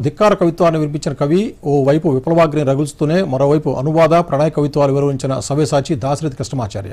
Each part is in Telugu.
ధిక్కార కవిత్వాన్ని వినిపించిన కవి ఓ వైపు విప్లవాగ్ని రగులుస్తూనే మరోవైపు అనువాద ప్రణయ కవిత్వాలు వివరించిన సవ్యసాచి దాశరథి కృష్ణమాచార్య.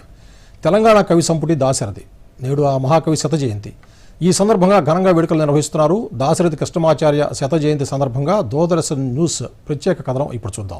తెలంగాణ కవి సంపుటి దాశరథి. నేడు ఆ మహాకవి శత జయంతి ఈ సందర్భంగా ఘనంగా వేడుకలు నిర్వహిస్తున్నారు దాశరథి కృష్ణమాచార్య శత జయంతి సందర్భంగా దూరదర్శన్ న్యూస్ ప్రత్యేక కథనం ఇప్పుడు చూద్దాం.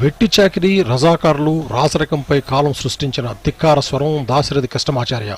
వెట్టి చాకిరి రజాకారులు రాసరికంపై కాలం సృష్టించిన ధిక్కార స్వరం దాశరథి కృష్ణమాచార్య.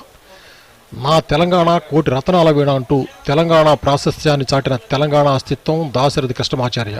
నా తెలంగాణ కోటి రతనాల వీణ అంటూ తెలంగాణ ప్రాశస్త్యాన్ని చాటిన తెలంగాణ అస్తిత్వం దాశరథి కృష్ణమాచార్య.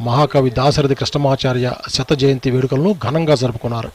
మహాకవి దాశరథి కృష్ణమాచార్య శత జయంతి వేడుకలను ఘనంగా జరుపుకున్నారు.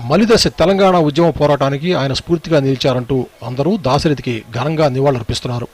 మలిదశ తెలంగాణ ఉద్యమ పోరాటానికి ఆయన స్ఫూర్తిగా నిలిచారంటూ అందరూ దాశరథికి ఘనంగా నివాళులర్పిస్తున్నారు.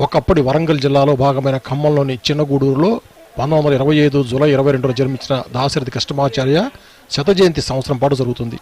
ఒకప్పటి వరంగల్ జిల్లాలో భాగమైన ఖమ్మంలోని చిన్నగూడూరులో పంతొమ్మిది వందల ఇరవై ఐదు జూలై ఇరవై రెండులో జన్మించిన దాశరథి కృష్ణమాచార్య శత జయంతి సంవత్సరం పాటు జరుగుతుంది.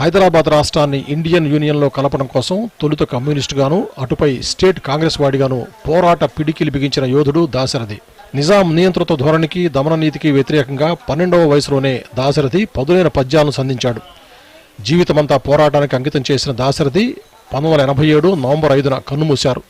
హైదరాబాద్ రాష్ట్రాన్ని ఇండియన్ యూనియన్లో కలపడం కోసం తొలుత కమ్యూనిస్టుగాను అటుపై స్టేట్ కాంగ్రెస్ వాడిగాను పోరాట పిడికిలి బిగించిన యోధుడు దాశరథి. నిజాం నియంత్రిత ధోరణికి దమన నీతికి వ్యతిరేకంగా పన్నెండవ వయసులోనే దాశరథి పదులైన పద్యాలను సంధించాడు. జీవితమంతా పోరాటానికి అంకితం చేసిన దాశరథి పంతొమ్మిది వందల ఎనభై ఏడు నవంబర్ ఐదున కన్నుమూశారు.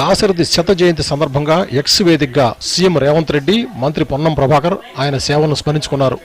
దాశరథి శత జయంతి సందర్భంగా ఎక్స్ వేదికగా సీఎం రేవంత్ రెడ్డి మంత్రి పొన్నం ప్రభాకర్ ఆయన సేవలను స్మరించుకున్నారు.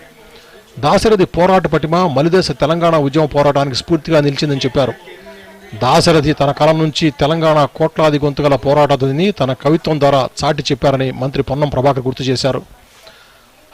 దాశరథి పోరాట పటిమ మలిదేశ తెలంగాణ ఉద్యమ పోరాటానికి స్ఫూర్తిగా నిలిచిందని చెప్పారు. దాశరథి తన కాలం నుంచి తెలంగాణ కోట్లాది గొంతుగల పోరాటని తన కవిత్వం ద్వారా చాటి చెప్పారని మంత్రి పొన్నం ప్రభాకర్ గుర్తు చేశారు.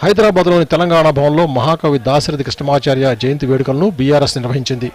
హైదరాబాద్లోని తెలంగాణ భవన్లో మహాకవి దాశరథి కృష్ణమాచార్య జయంతి వేడుకలను బీఆర్ఎస్ నిర్వహించింది.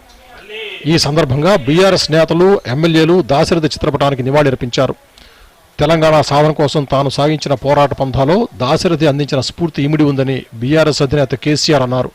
ఈ సందర్భంగా బీఆర్ఎస్ నేతలు ఎమ్మెల్యేలు దాశరథి చిత్రపటానికి నివాళులర్పించారు. తెలంగాణ సాధన కోసం తాను సాగించిన పోరాట పంథాలో దాశరథి అందించిన స్ఫూర్తి ఇమిడి ఉందని బీఆర్ఎస్ అధినేత కేసీఆర్ అన్నారు.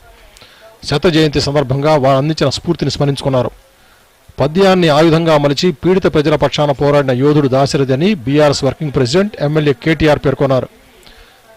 శత జయంతి సందర్భంగా వారు అందించిన స్ఫూర్తిని స్మరించుకున్నారు. పద్యాన్ని ఆయుధంగా మలిచి పీడిత ప్రజల పక్షాన పోరాడిన యోధుడు దాశరథి అని BRS working president MLA KTR పేర్కొన్నారు.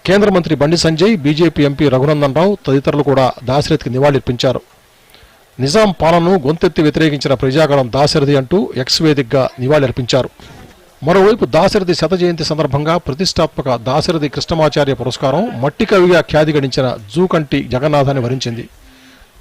కేంద్ర మంత్రి బండి సంజయ్ బీజేపీ ఎంపీ రఘునందన్ రావు తదితరులు కూడా దాశరథికి నివాళులర్పించారు. నిజాం పాలనను గొంతెత్తి వ్యతిరేకించిన ప్రజాగణం దాశరథి అంటూ ఎక్స్ వేదికగా నివాళులర్పించారు. మరోవైపు దాశరథి శత జయంతి సందర్భంగా ప్రతిష్టాత్మక దాశరథి కృష్ణమాచార్య పురస్కారం మట్టి కవిగా ఖ్యాతి గడించిన జూకంటి జగన్నాథాన్ని వరించింది.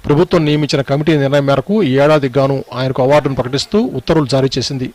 ప్రభుత్వం నియమించిన కమిటీ నిర్ణయం మేరకు ఈ ఏడాదికి గాను ఆయనకు అవార్డును ప్రకటిస్తూ ఉత్తర్వులు జారీ చేసింది.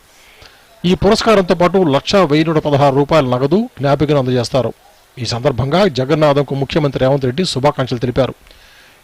ఈ పురస్కారంతో పాటు లక్ష వెయ్యి నూట పదహారు రూపాయల నగదు జ్ఞాపికను అందజేస్తారు. ఈ సందర్భంగా జగన్నాథంకు ముఖ్యమంత్రి రేవంత్ రెడ్డి శుభాకాంక్షలు తెలిపారు.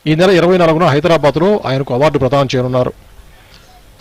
ఈ నెల ఇరవై నాలుగున హైదరాబాద్లో ఆయనకు అవార్డు ప్రదానం చేయనున్నారు.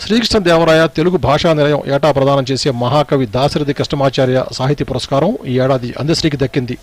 శ్రీకృష్ణ దేవరాయ తెలుగు భాషా నిలయం ఏటా ప్రదానం చేసే మహాకవి దాశరథి కృష్ణమాచార్య సాహితీ పురస్కారం ఈ ఏడాది అందశ్రీకి దక్కింది.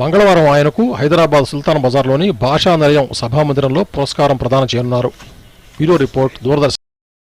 మంగళవారం ఆయనకు హైదరాబాద్ సుల్తాన్ బజార్లోని భాషా నిలయం సభామందిరంలో పురస్కారం ప్రదానం చేయనున్నారు. Bureau report Doordarshan.